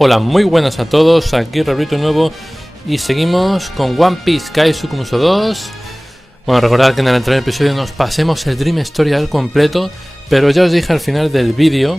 Hola, muy buenas a todos, aquí Rebrito Nuevo y seguimos con One Piece Kai Sukumuso 2. Bueno, recordad que en el anterior episodio nos pasemos el Dream Story al completo, pero ya os dije al final del vídeo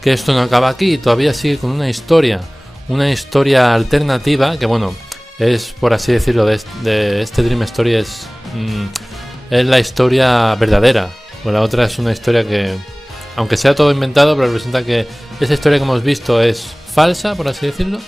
que esto no acaba aquí, todavía sigue con una historia, una historia alternativa que bueno, es por así decirlo, de, este Dream Story es, mm, es la historia verdadera, bueno, la otra es una historia que, aunque sea todo inventado, pero representa que esa historia que hemos visto es falsa, por así decirlo.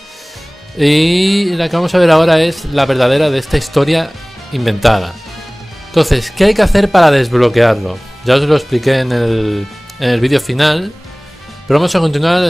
Y la que vamos a ver ahora es la verdadera de esta historia inventada. Entonces, ¿qué hay que hacer para desbloquearlo? Ya os lo expliqué en el, en el vídeo final. Pero vamos a continuar,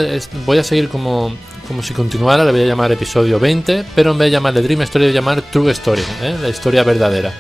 voy a seguir como, como si continuara, le voy a llamar episodio 20, pero en vez de llamarle Dream Story, voy a llamar True Story, ¿eh? la historia verdadera.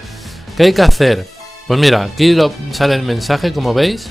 ¿Qué hay que hacer? Pues mira, aquí sale el mensaje, como veis.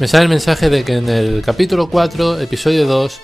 Me sale el mensaje de que en el capítulo 4, episodio 2,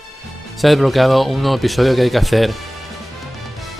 se ha desbloqueado un nuevo episodio que hay que hacer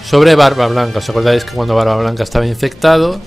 sobre Barba Blanca. ¿Os acordáis que cuando Barba Blanca estaba infectado?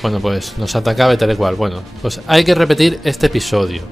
Bueno, pues nos atacaba y tal y cual. Bueno, pues hay que repetir este episodio.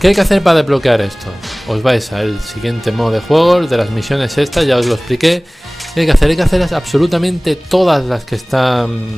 ¿Qué hay que hacer para desbloquear esto? Os vais al siguiente modo de juego, de las misiones estas, ya os lo expliqué. ¿Qué hay que hacer? Hay que hacer absolutamente todas las que están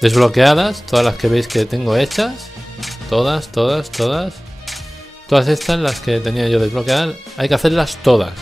desbloqueadas, todas las que veis que tengo hechas. Todas, todas, todas. Todas estas, las que tenía yo desbloqueadas, hay que hacerlas todas.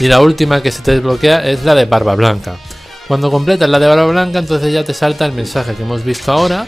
Y la última que se te desbloquea es la de barba blanca. Cuando completas la de barba blanca, entonces ya te salta el mensaje que hemos visto ahora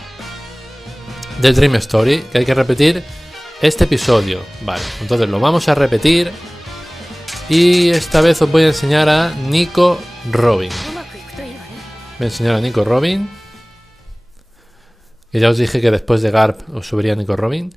de Dream Story, que hay que repetir este episodio. Vale, entonces lo vamos a repetir. Y esta vez os voy a enseñar a Nico Robin. Voy a enseñar a Nico Robin. Que ya os dije que después de Garp os subiría Nico Robin.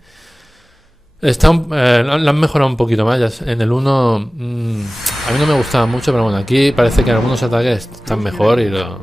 Está eh, lo han mejorado un poquito más. En el 1 mm, a mí no me gustaba mucho, pero bueno, aquí parece que algunos ataques están mejor y lo...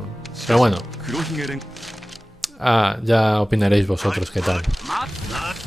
Pero bueno. Ah, ya opinaréis vosotros qué tal.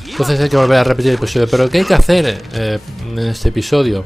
Entonces hay que volver a repetir el episodio. Pero ¿qué hay que hacer eh, en este episodio?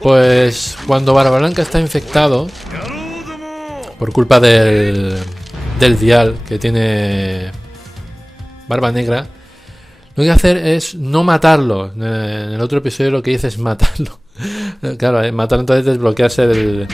Pues cuando Barba Blanca está infectado por culpa del del dial que tiene Barba Negra, lo que hacer es no matarlo. En el otro episodio lo que dice es matarlo. claro, eh, matar entonces desbloquearse el,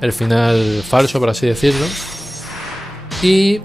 el final falso, por así decirlo. Y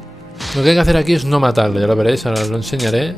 lo que hay que hacer aquí es no matarlo, ya lo veréis, ahora os lo enseñaré.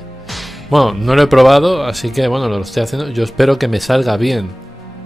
Bueno, no lo he probado, así que bueno, lo estoy haciendo. Yo espero que me salga bien.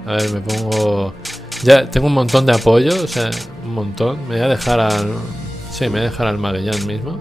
A ver, me pongo... Ya tengo un montón de apoyo, o sea, un montón. Me voy a dejar al... Sí, me voy a dejar al Magellan mismo.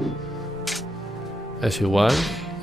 Es igual.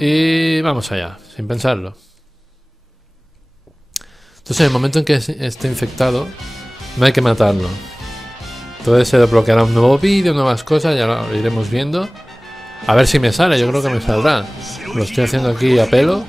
Y vamos allá, sin pensarlo. Entonces, en el momento en que esté infectado, no hay que matarlo. Entonces se desbloqueará un nuevo vídeo, nuevas cosas, ya lo iremos viendo. A ver si me sale, yo creo que me saldrá. Lo estoy haciendo aquí a pelo.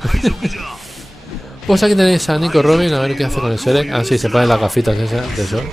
pues aquí tenéis a Nico Robin, a ver qué hace con el Serek. Ah, sí, se ponen las gafitas esas de sol.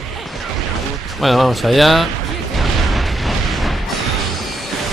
Bueno, vamos allá.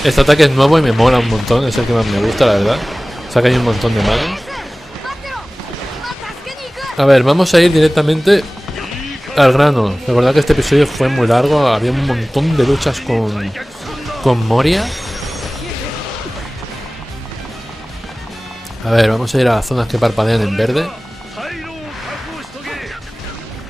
Este ataque es nuevo y me mola un montón, es el que más me gusta, la verdad. Saca ahí un montón de manos. A ver, vamos a ir directamente al grano. Recordad que este episodio fue muy largo, había un montón de luchas con, con Moria. A ver, vamos a ir a las zonas que parpadean en verde.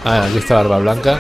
Ah, aquí está la barba blanca.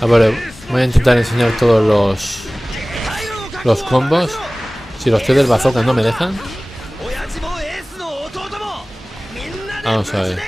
A ver, voy a intentar enseñar todos los los combos. Si los tíos del bazooka no me dejan. Vamos a ver.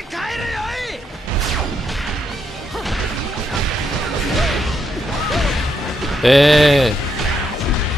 ¡Eh!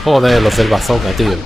Joder, los del bazooka, tío.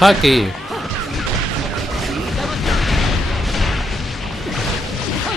Haki.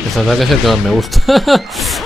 Este ataque es el que más me gusta.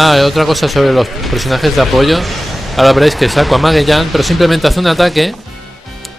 Ah, otra cosa sobre los personajes de apoyo. Ahora veréis que saco a Magellan, pero simplemente hace un ataque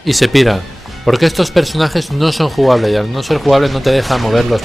y se pira. Porque estos personajes no son jugables ya. No ser jugables no te deja moverlos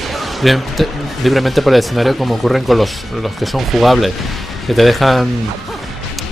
libremente por el escenario como ocurren con los, los que son jugables. Que te dejan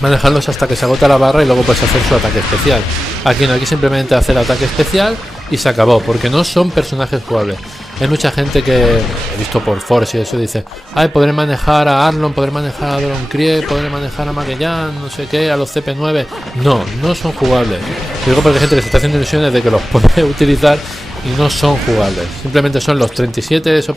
manejarlos hasta que se agota la barra y luego puedes hacer su ataque especial. Aquí no, aquí simplemente hace el ataque especial y se acabó, porque no son personajes jugables. Hay mucha gente que he visto por Force y eso dice, ay, podré manejar a Arlon, podré manejar a Doron Crie, podré manejar a Magellan, no sé qué, a los CP9. No, no son jugables. Digo porque hay gente que se está haciendo ilusiones de que los puede utilizar y no son jugables. Simplemente son los 37 de esos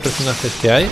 personajes que hay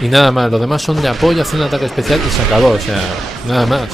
y nada más. Los demás son de apoyo, hacen un ataque especial y se acabó. O sea, nada más.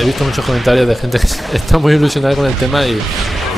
He, visto muchos comentarios de gente que está muy ilusionada con el tema y,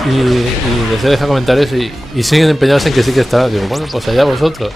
y, les he dejado comentarios y, siguen empeñados en que sí que está. Digo, bueno, pues allá vosotros.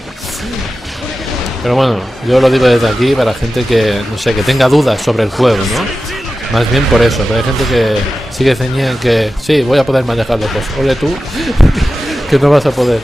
Pero bueno, yo lo digo desde aquí para gente que, no sé, que tenga dudas sobre el juego, ¿no? Más bien por eso, pero hay gente que sigue ceñida en que sí, voy a poder manejarlo, pues ole tú, que no vas a poder.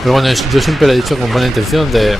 Pero bueno, yo siempre le he dicho con buena intención de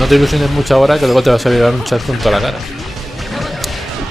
no te ilusiones mucho ahora que luego te va a salir un chat con toda la cara.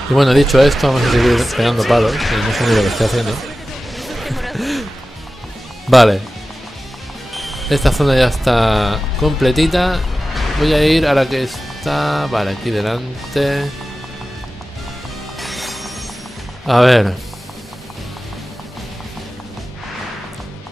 Y bueno, dicho esto, vamos a seguir pegando palos, no sé ni lo que estoy haciendo. vale. Esta zona ya está completita. Voy a ir a la que está... Vale, aquí delante. A ver.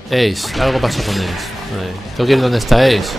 Ace, algo pasó con Ace. Tengo que ir donde está Ace.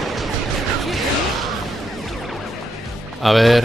A ver.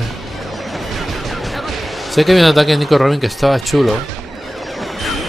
Sé que había un ataque de Nico Robin que estaba chulo.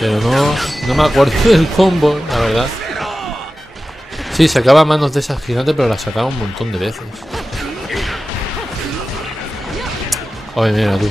Pero no, no me acuerdo del combo, la verdad. Sí, sacaba manos de esas gigantes, pero las sacaba un montón de veces. Oye, mira tú.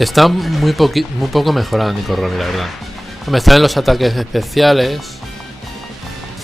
Está muy, muy poco mejorado Nico Robin, la verdad. Me están en los ataques especiales.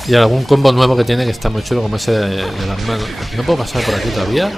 Y algún combo nuevo que tiene que está muy chulo, como ese de las manos. ¿No puedo pasar por aquí todavía?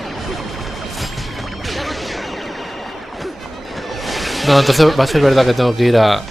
No, entonces va a ser verdad que tengo que ir a...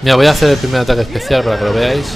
Mira, voy a hacer el primer ataque especial para que lo veáis.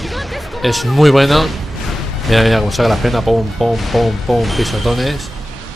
Es muy bueno. Mira, mira cómo saca la pena. Pum, pum, pum, pum, pisotones.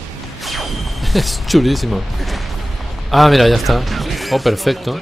es chulísimo. Ah, mira, ya está. Oh, perfecto.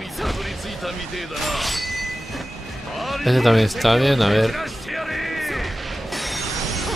Ese también está bien, a ver.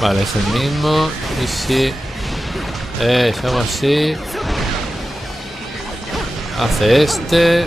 Vale, es el mismo. Y si... Eh, así... Hace este.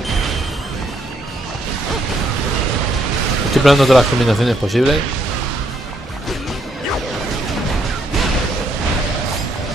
Estoy probando todas las combinaciones posibles.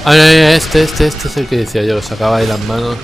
Ah, este, este, este es el que decía yo. Sacaba ahí las manos.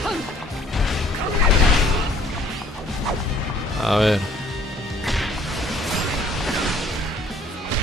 A ver.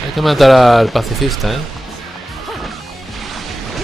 Hay que matar al pacifista, ¿eh?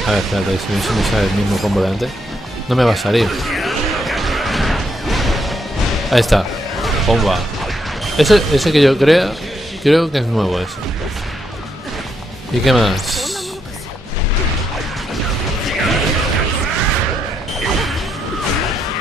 A ver, espérate, si me sale el mismo combo de antes. No me va a salir. Ahí está. Bomba. Ese, ese que yo creo, creo que es nuevo ese. ¿Y qué más?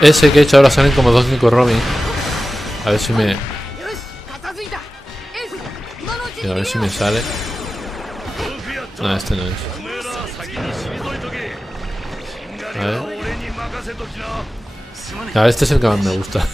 Ese que he hecho ahora salen como dos Nico Robin. A ver si me... a ver si me sale. No, este no es. A ver. Ah, este es el que más me gusta.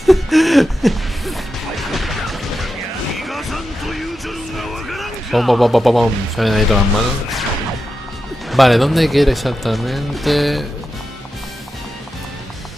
pom, pom, pom, pom, pom. Se ven ahí todas las manos. Vale, ¿dónde quiere exactamente?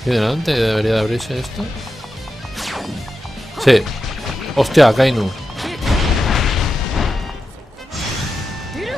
Aquí delante debería de abrirse esto. Sí. Hostia, Kainu.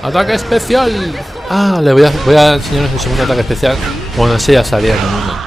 ¡Ataque especial! Ah, le voy a, voy a enseñaros el segundo ataque especial. Bueno, ese ya salía en uno.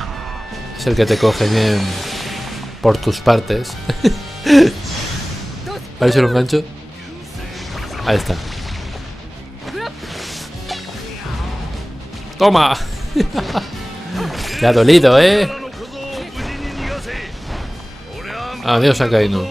Es el que te coge bien por tus partes. a ver si lo engancho. Ahí está. ¡Toma! Te ha dolido, ¿eh? Adiós, Akainu.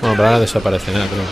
Bueno, pero ahora desaparece nada, creo.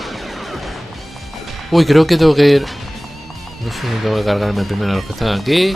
Uy, creo que tengo que ir... No sé si tengo que cargarme primero a los que están aquí.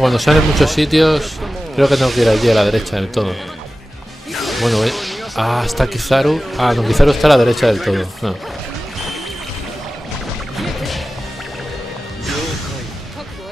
Cuando salen muchos sitios, creo que tengo que ir allí a la derecha del todo. Bueno, eh. Ah, está Kizaru. Ah, no, Kizaru está a la derecha del todo. No.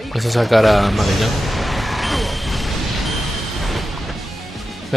Vamos a sacar a Magellán.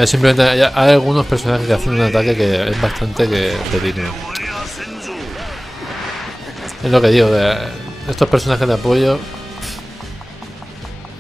simplemente hay, algunos personajes que hacen un ataque que es bastante que, digno. Es lo que digo, estos personajes de apoyo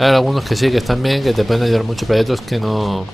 hay algunos que sí, que están bien, que te pueden ayudar mucho, pero hay otros que no,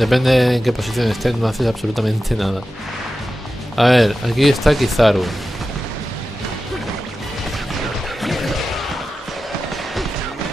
Depende en qué posición estés, no haces absolutamente nada. A ver, aquí está Kizaru.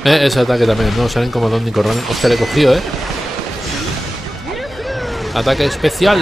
Eh, ese ataque también, ¿no? Salen como dos Nicorrones. Hostia, le he cogido, ¿eh? Ataque especial.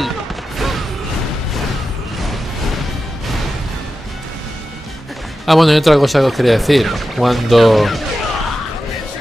Ah, bueno, y otra cosa que os quería decir. Cuando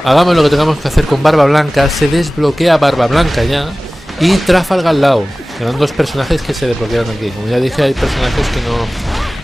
hagamos lo que tengamos que hacer con Barba Blanca, se desbloquea Barba Blanca ya. Y Trafalgar Law. Eran dos personajes que se desbloquean aquí. Como ya dije, hay personajes que no,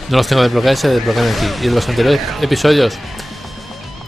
no los tengo desbloqueados y se desbloquean aquí. Y en los anteriores episodios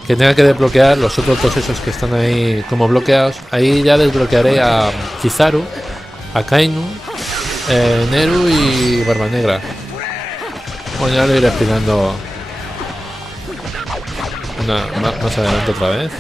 que tenga que desbloquear los otros dos esos que están ahí como bloqueados, ahí ya desbloquearé a Kizaru, a Kainu, eh, Neru y Barba Negra. Bueno, ya lo iré explicando más, adelante otra vez.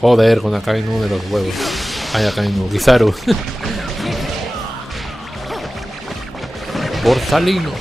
Joder, con Akainu de los huevos. Ay, Akainu, Kizaru. Borsalino.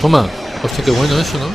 Toma. Hostia, qué bueno eso, ¿no?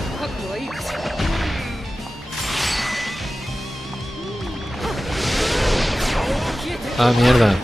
Ah, mierda.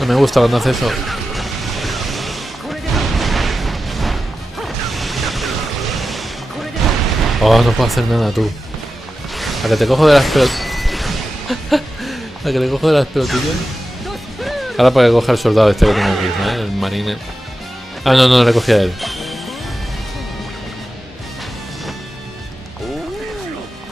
No me gusta cuando hace eso. Oh, no puedo hacer nada, tú. A que te cojo de las pelotillas. a que te cojo de las pelotillas. Ahora para que coja el soldado este que tengo aquí, ¿eh? El marine. Ah, no, no, le cogí a él.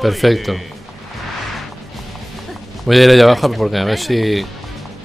Perfecto. Voy a ir allá abajo porque a ver si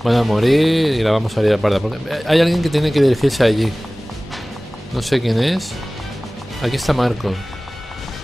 van a morir y la vamos a liar parda. Porque hay alguien que tiene que dirigirse allí. No sé quién es. Aquí está Marco.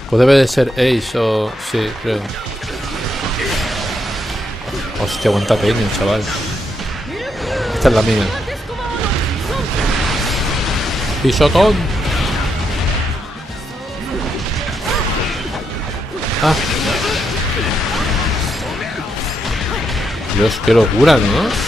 Pues debe de ser Ace o... Sí, creo. Hostia, aguanta peña, chaval. Esta es la mía. Pisotón. Ah. Dios, qué locura, ¿no?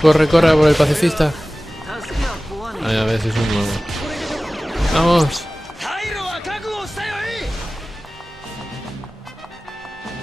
Corre, corre por el pacifista. A ver si es un nuevo. ¡Vamos!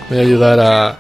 Voy a ayudar a... A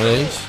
Ace.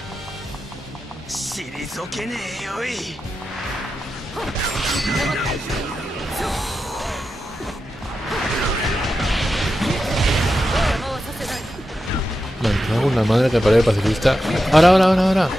Vale, me hago una madre que paré el pacifista. Ahora, ahora, ahora, ahora.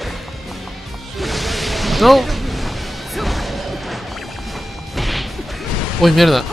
¡No! Uy, mierda.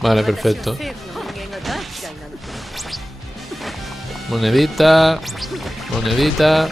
Vale, perfecto. Monedita. Monedita.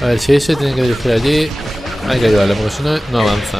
A ver, si ese tiene que dirigir allí, hay que ayudarle, porque si no, no avanza.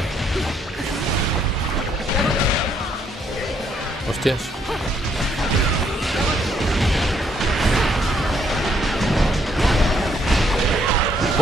Hostias.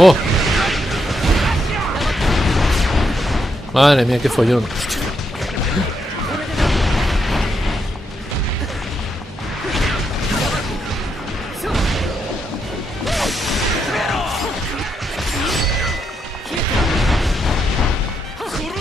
¡Oh! Madre mía, qué follón.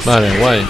Vale, guay.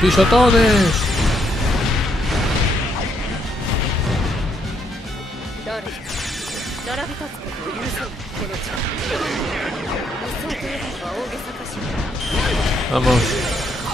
¡Pisotones!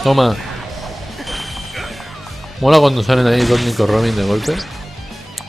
Toma. Mola cuando salen ahí dos Nico Robin de golpe.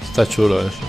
Está chulo eso.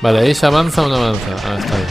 Vale, ahí se avanza o no avanza. Ah, está bien.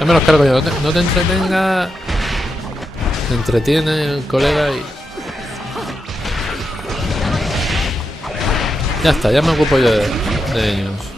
Ya los cargo yo. No te, no te entretenga. Te entretiene el colega y... Ya está, ya me ocupo yo de ellos.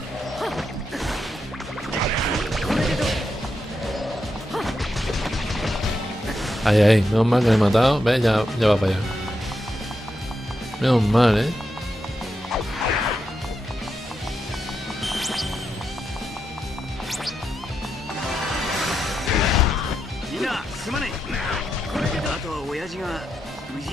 Ahí, ahí. Menos mal que le he matado. ¿Ves? Ya, ya va para allá. Menos mal, ¿eh?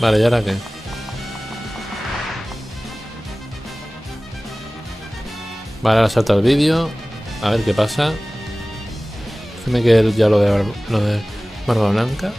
Vale, ¿y ahora qué? Vale, ahora salta el vídeo. A ver qué pasa. Déjame que ya lo de, lo de Barba Blanca.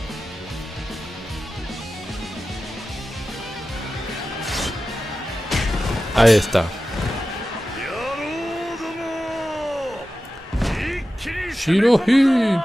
Ahí está. Shirohi.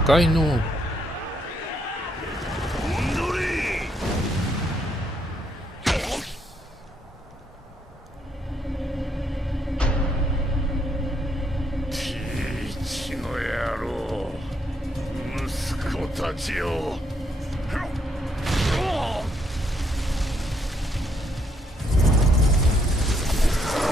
Akainu. ち cansancio.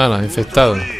Ah, no, infectado.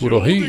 Kurohi.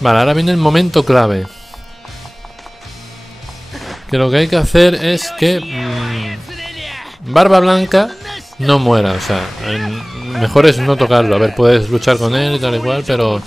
Vale, ahora viene el momento clave. Que lo que hay que hacer es que... Mm, barba Blanca no muera, o sea, mejor es no tocarlo. A ver, puedes luchar con él y tal y cual, pero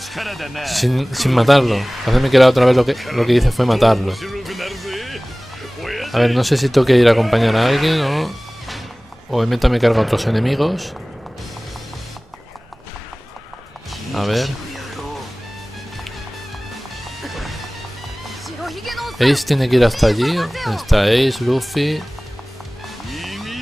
sin, sin matarlo. Hacerme que la otra vez lo que, lo que hice fue matarlo. A ver, no sé si que ir a acompañar a alguien o... O meta me carga a otros enemigos. A ver... Ace tiene que ir hasta allí. Está Ace, Luffy.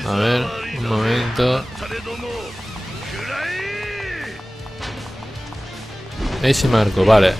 A ver, un momento. Ace y Marco, vale.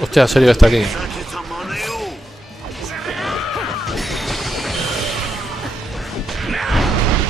Hostia, serio está aquí.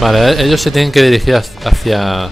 Vale, ellos se tienen que dirigir hacia...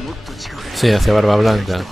Sí, hacia Barba Blanca.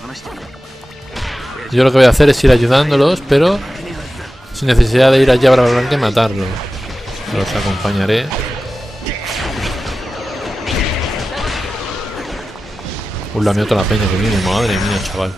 Yo lo que voy a hacer es ir ayudándolos, pero sin necesidad de ir allá a Barba Blanca y matarlo. Los acompañaré. Uy, la otra la peña que viene, madre mía, chaval.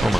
Toma.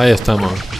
Ahí estamos.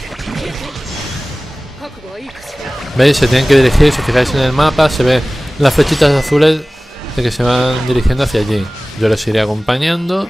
¿Veis? Se tienen que dirigir, si fijáis en el mapa, se ven las flechitas azules de que se van dirigiendo hacia allí. Yo les iré acompañando.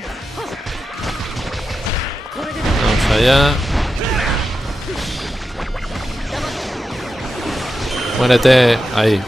Vamos allá. Muérete, ahí.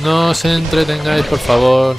No os entretengáis, por favor.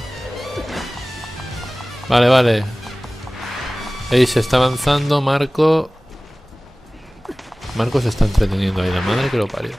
Vale, vale. Ahí se está avanzando, Marco. Marco se está entreteniendo ahí, la madre que lo parió.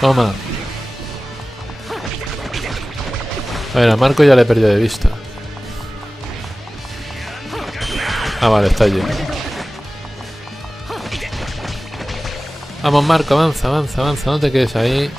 Toma. Ver, a Marco ya le he perdido de vista. Ah, vale, está allí. Vamos, Marco, avanza, avanza, avanza. No te quedes ahí.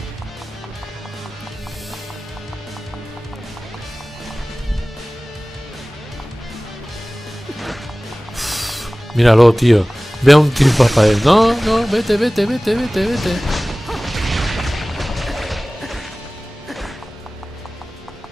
Míralo, tío. Ve a un tío para él. No, no, vete, vete, vete, vete, vete.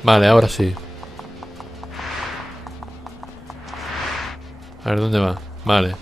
Vale, ahora sí. A ver, ¿dónde va? Vale.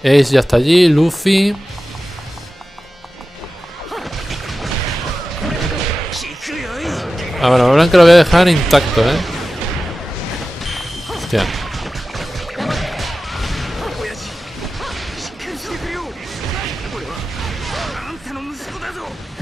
Ace ya está allí, Luffy. Ahora, ahora que lo voy a dejar intacto, ¿eh? Hostia.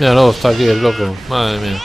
Mira, no, está aquí el loco. Madre mía.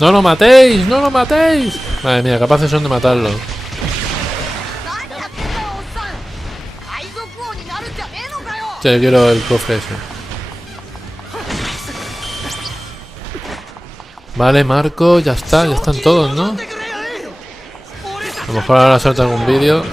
¡No lo matéis! ¡No lo matéis! Madre mía, capaces son de matarlo. Che, yo quiero el cofre ese. Vale, Marco, ya está, ya están todos, ¿no? A lo mejor ahora suelta algún vídeo.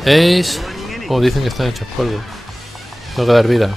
Ace. O oh, dicen que están hechos polvo. Tengo que dar vida.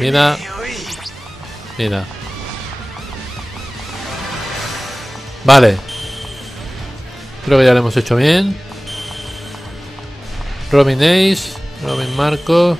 Mira. Mira. Vale. Creo que ya lo hemos hecho bien. Robin Ace. Robin Marco.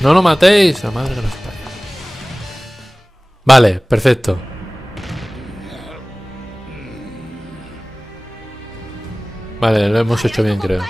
No lo matéis. La madre que los parió. Vale, perfecto. Vale, lo hemos hecho bien, creo.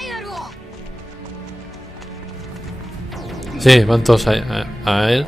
Sí, van todos a, a, a él.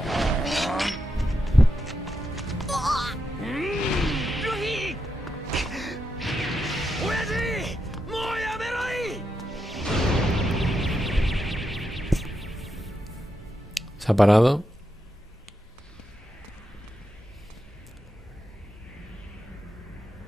Se ha parado.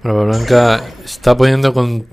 Barba Blanca está pudiendo con,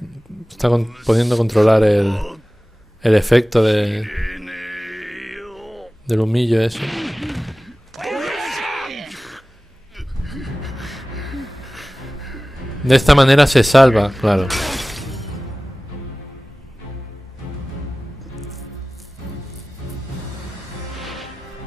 está con, pudiendo controlar el, el efecto de, del humillo eso. De esta manera se salva, claro.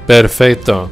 Perfecto.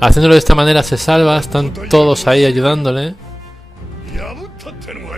Haciéndolo de esta manera se salva, están todos ahí ayudándole.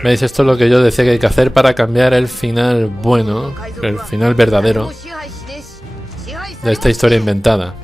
¿Veis? Esto es lo que yo decía que hay que hacer para cambiar el final bueno, el final verdadero de esta historia inventada.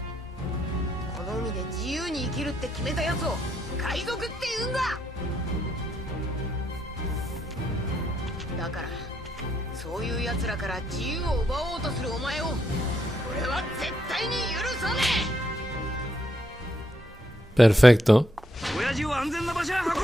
Perfecto.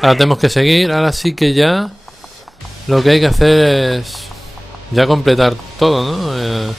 Ahora tenemos que seguir. Ahora sí que ya lo que hay que hacer es ya completar todo, ¿no? Eh,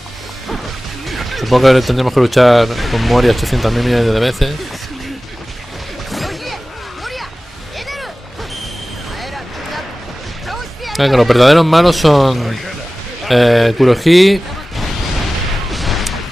Supongo tendremos que luchar con Mori 800.000 millones de veces. Ah, que los verdaderos malos son eh, Kurohi,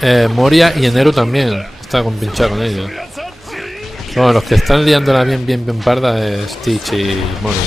eh, Moria y Enero también. Está con pinchar con ellos. Bueno, los que están liándola bien, bien, bien parda es Stitch y Mori.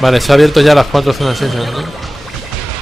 Vale, se ha abierto ya las cuatro zonas esas, ¿no?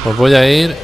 Pues voy a ir.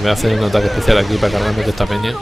Voy a hacer un ataque especial aquí para cargarme de esta peña.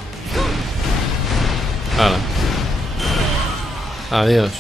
Adiós.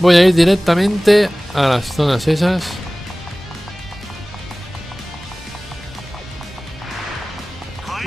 Voy a ir directamente a las zonas esas.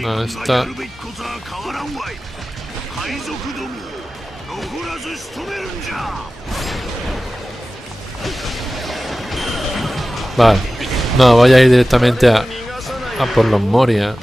No, está- Vale. No, voy a ir directamente a, a por los Moria.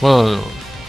Bueno,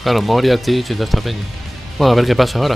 claro, Moria, Teach y toda esta peña. Bueno, a ver qué pasa ahora.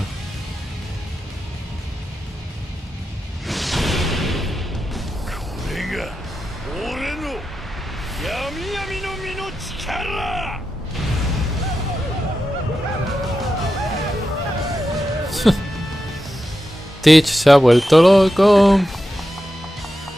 Teach se ha vuelto loco.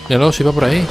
Míralo, si va por ahí.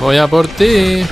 Voy a por ti.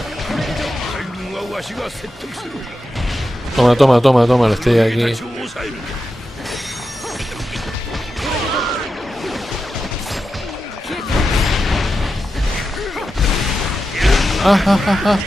Toma, toma, toma, toma, lo estoy aquí. Ah, ah, ah, ah.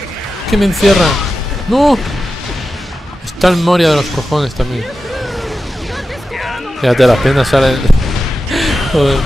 Que me encierran. ¡No! Está el Moria de los cojones también. Fíjate, las piernas salen... Joder.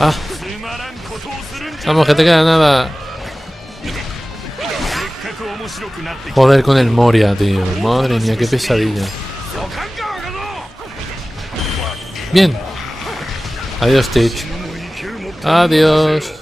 Ah. Vamos, que te queda nada. Joder con el Moria, tío. Madre mía, qué pesadilla. Bien. Adiós, Stitch. Adiós.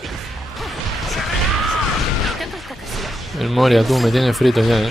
Moria, tú, me tiene frito ya, eh.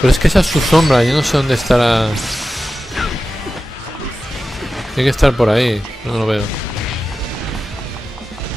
Pero es que esa es su sombra, yo no sé dónde estará. Tiene que estar por ahí, no lo veo.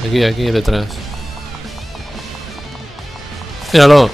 Aquí, aquí, detrás. Míralo.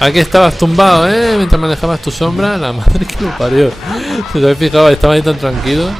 Aquí estabas tumbado, ¿eh? Mientras manejabas tu sombra. La madre que lo parió. Si te habéis fijado, estaba ahí tan tranquilo.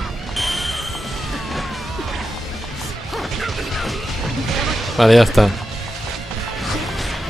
Vale, ya está.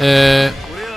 Eh,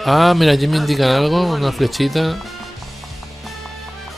ah, mira, allí me indican algo, una flechita.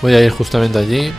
Voy a ir justamente allí.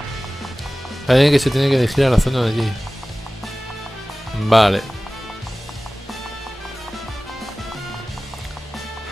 Hay alguien que se tiene que dirigir a la zona de allí. Vale.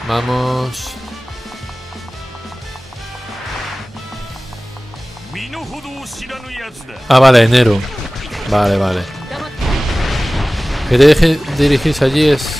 Vamos. Ah, vale, enero. Vale, vale. Que te deje dirigirse allí es...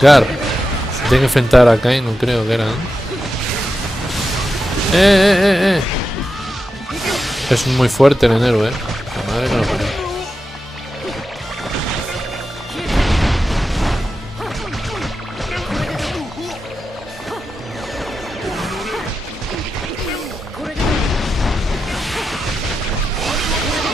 Gar. Tiene que enfrentar a Kain, no creo que era. ¿no? Eh, eh, eh, eh. Es muy fuerte el enero, eh. La madre que lo parió.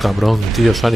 cabrón, tío, se ha.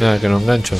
Nada, que no engancho.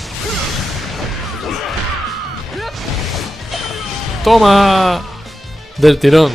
¡Toma! Del tirón.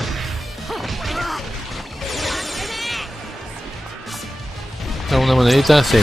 ¿Alguna monedita? Sí.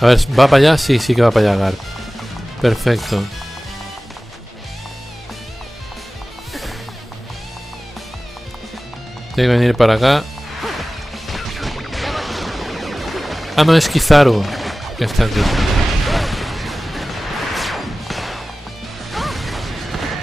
A ver, ¿va para allá? Sí, sí que va para allá, Gar. Perfecto. Tiene que venir para acá. Ah, no, es Kizaru. Que está aquí.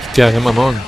Hostia, qué mamón.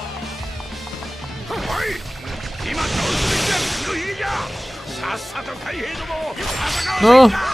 ¡No!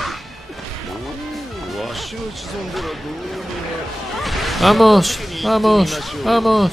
Vamos, vamos, vamos.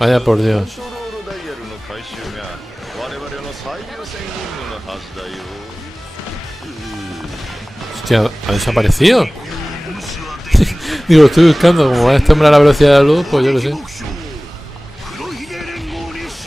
Vaya por Dios. Hostia, ha desaparecido. Digo, estoy buscando, como va a temblar la velocidad de la luz, pues yo lo sé.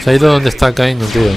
Se ha ido donde está Kaino, tío.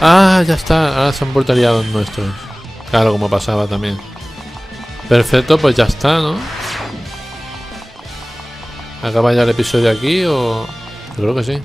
Ah, ya está. Ahora se han vuelto aliados nuestros. Claro, como pasaba también. Perfecto, pues ya está, ¿no? ¿Acaba ya el episodio aquí o...? Creo que sí.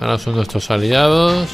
Ahora son nuestros aliados.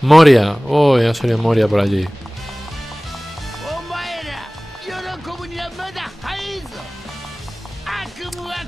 Moria. Oh, ya salió Moria por allí.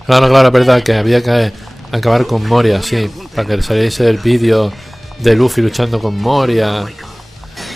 Claro, claro, es verdad que había que acabar con Moria, sí. Para que saliese el vídeo de Luffy luchando con Moria.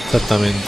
Exactamente.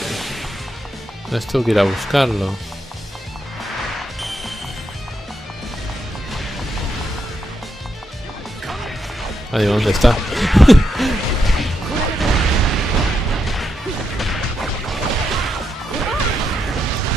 Esto que ir a buscarlo. Ahí, ¿dónde está?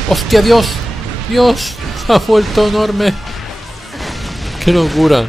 ¡Hostia, Dios! ¡Dios! Se ha vuelto enorme. ¡Qué locura!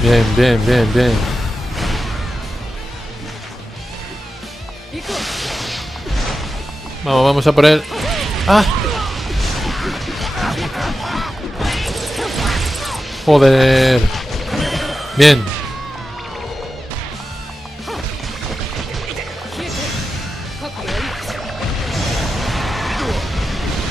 Bien, bien, bien, bien. Vamos, vamos a él. ¡Ah! Joder. Bien.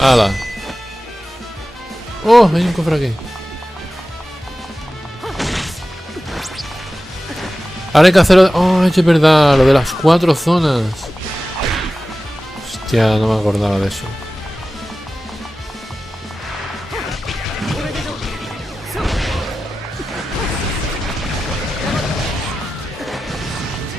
¡Hala! ¡Oh! Hay un cofre aquí. Ahora hay que hacerlo... ¡Oh! Es verdad, lo de las cuatro zonas. Hostia, no me acordaba de eso.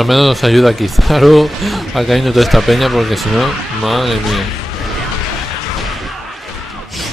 Al menos nos ayuda Kizaru a caernos toda esta peña porque si no, madre mía.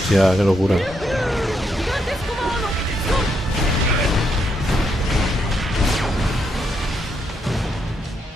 Hostia, qué locura.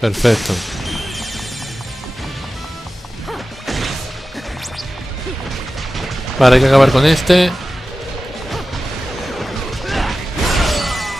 Perfecto. Vale, hay que acabar con este.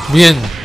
Bien.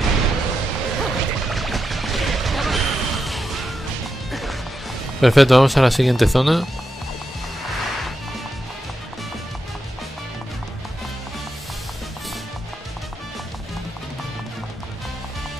Perfecto, vamos a la siguiente zona.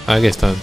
Aquí están.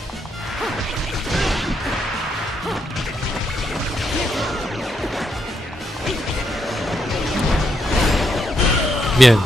Bien.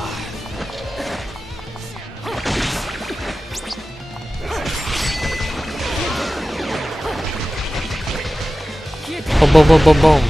Bom, bom, bom, bom, bom.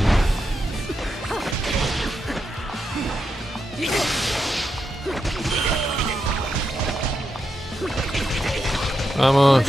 Vamos.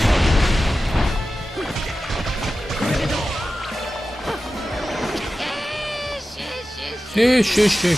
Sí, sí, sí,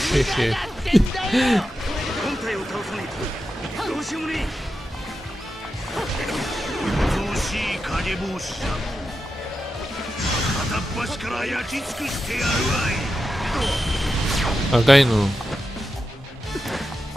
Akainu.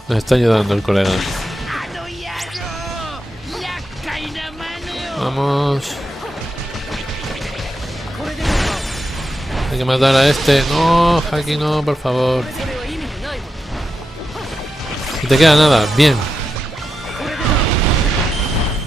Nos está ayudando el colega. Vamos. Hay que matar a este. No, aquí no, por favor. No te queda nada. Bien.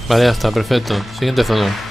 Vale, ya está, perfecto. Siguiente zona.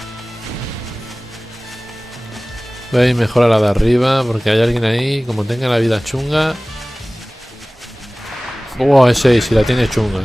Voy mejor a la de arriba porque hay alguien ahí. Como tenga la vida chunga. Wow, ese si la tiene chunga.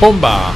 ¡Bomba!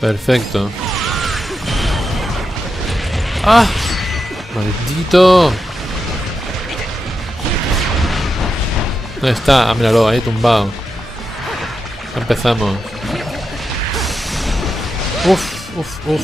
Perfecto. ¡Ah! ¡Maldito! ¿Dónde está? Ah, míralo, ahí tumbado. Empezamos. Uf, uf, uf.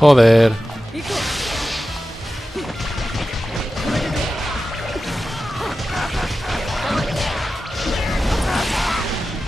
Joder.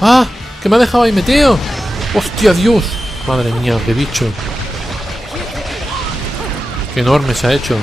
¡Ah! ¡Que me ha dejado ahí metido! ¡Hostia, Dios! Madre mía, qué bicho. Qué enorme se ha hecho.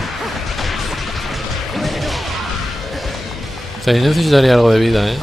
Yo necesitaría algo de vida, ¿eh?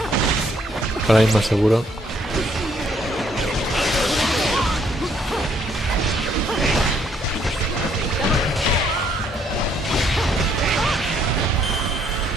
Para ir más seguro.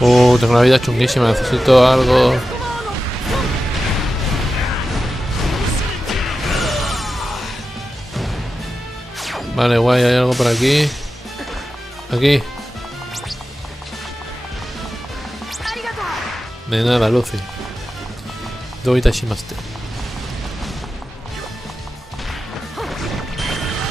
Uh, tengo la vida chunguísima, necesito algo. Vale, guay, hay algo por aquí. Aquí. De nada, Luffy. Doitashimaste.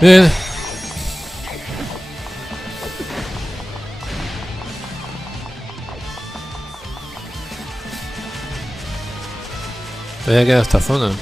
Bien. Todavía queda esta zona.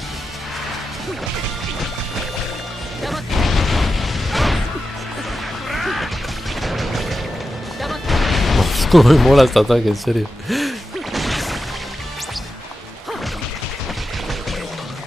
Cómo me mola este ataque, en serio.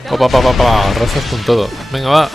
Pa, pa, arrasas con todo. Venga, va.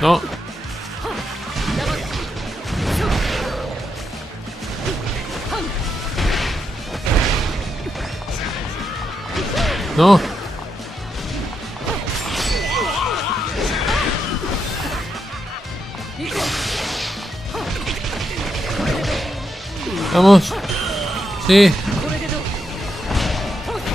No. No.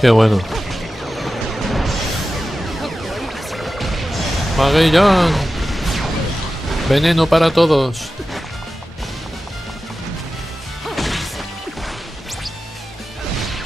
Qué bueno. Magellán. Veneno para todos.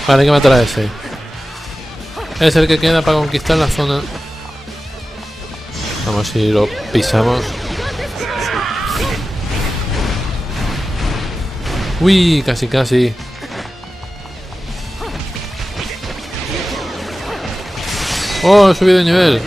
Vale, hay que matar a ese. Es el que queda para conquistar la zona. Vamos si lo pisamos. Uy, casi casi. Oh, he subido de nivel.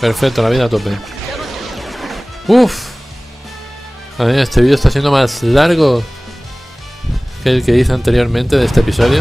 Perfecto, la vida a tope. Uf. Ver, este vídeo está siendo más largo que el que hice anteriormente de este episodio.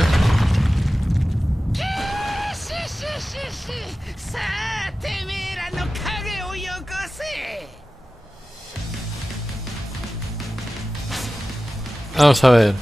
Vamos a ver.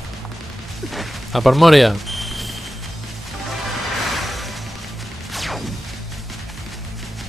A por Moria.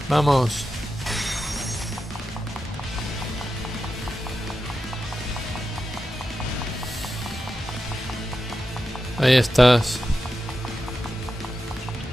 Vamos. Ahí estás.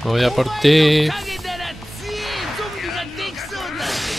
Voy a por ti.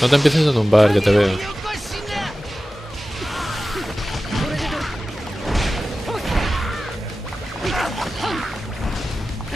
No te empieces a tumbar, que te veo.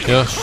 Dios.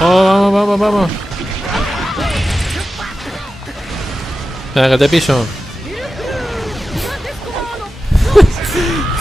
Oh, vamos, vamos, vamos. Venga, que te piso.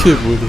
Qué bueno.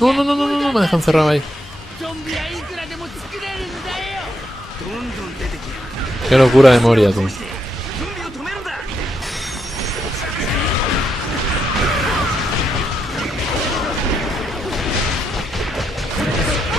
No, no, no, no, no, no, me dejan cerrado ahí. Qué locura de Moria, tú.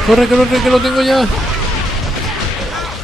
¡Corre, corre, que lo tengo ya!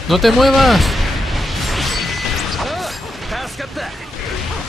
¡No te muevas!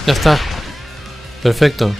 Ya está. Perfecto.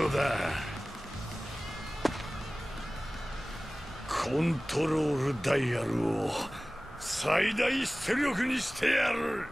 ゃやけくそだコントロールダイヤルを最大出力にしてやる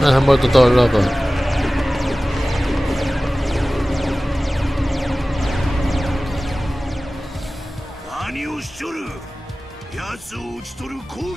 Nos han vuelto todos locos. 何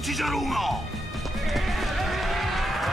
取る好機じゃろうが。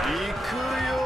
行くよ。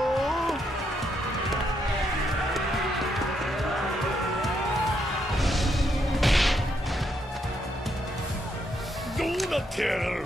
どうなってやがる。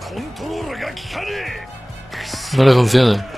コントロールが効かね No le funciona.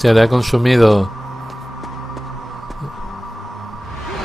Hostia, le ha consumido.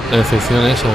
La infección esa.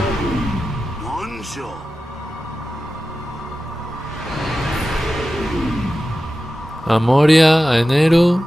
A Moria, a Enero.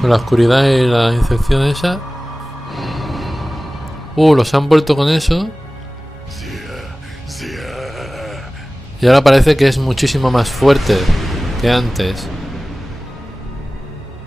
Con la oscuridad y la infección esa. Uh, los han vuelto con eso. Y ahora parece que es muchísimo más fuerte que antes.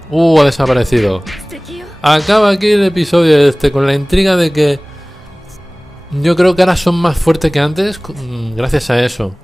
Uh, ha desaparecido. Acaba aquí el episodio este con la intriga de que yo creo que ahora son más fuertes que antes mm, gracias a eso.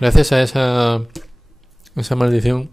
Gracias a esa esa maldición,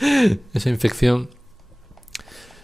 esa infección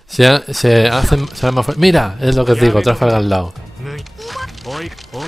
se, ha, se hacen se más fuertes. Mira, es lo que os digo, Trafalgar al lado.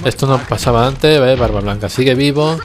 Esto no pasaba antes. Barba Blanca sigue vivo.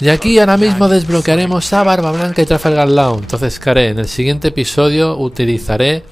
Y aquí ahora mismo desbloquearemos a Barba Blanca y Trafalgar Law. Entonces, ¿qué haré? En el siguiente episodio utilizaré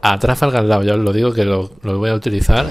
a Trafalgar Law. Ya os lo digo que lo, lo voy a utilizar.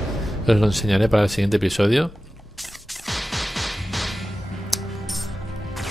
Os lo enseñaré para el siguiente episodio.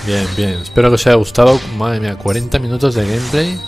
Bien, bien. Espero que os haya gustado. Madre mía, 40 minutos de gameplay.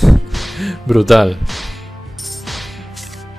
Brutal.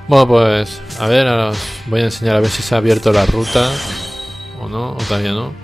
Bueno, pues a ver, ahora os voy a enseñar a ver si se ha abierto la ruta o no, o todavía no.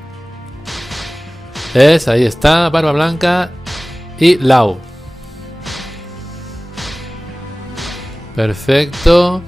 Es, ahí está, Barba Blanca y Lau. Perfecto.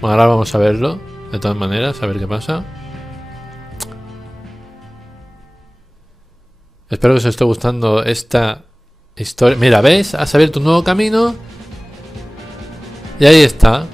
Bueno, ahora vamos a verlo, de todas maneras, a ver qué pasa. Espero que os esté gustando esta historia. Mira, ¿veis? Has abierto un nuevo camino. Y ahí está.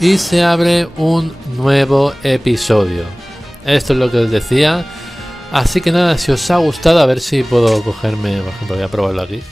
Y se abre un nuevo episodio. Esto es lo que os decía. Así que nada, si os ha gustado, a ver si puedo cogerme, por ejemplo, voy a probarlo aquí.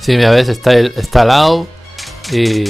Sí, mira, ves, está, el, está Lau y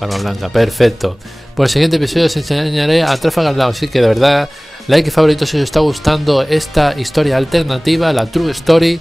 Barba Blanca. Perfecto. Por el siguiente episodio os enseñaré a Trafalgar Law. Así que de verdad, like y favorito si os está gustando esta historia alternativa, la True Story.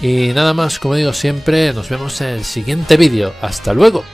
Y nada más, como digo siempre, nos vemos en el siguiente vídeo. Hasta luego.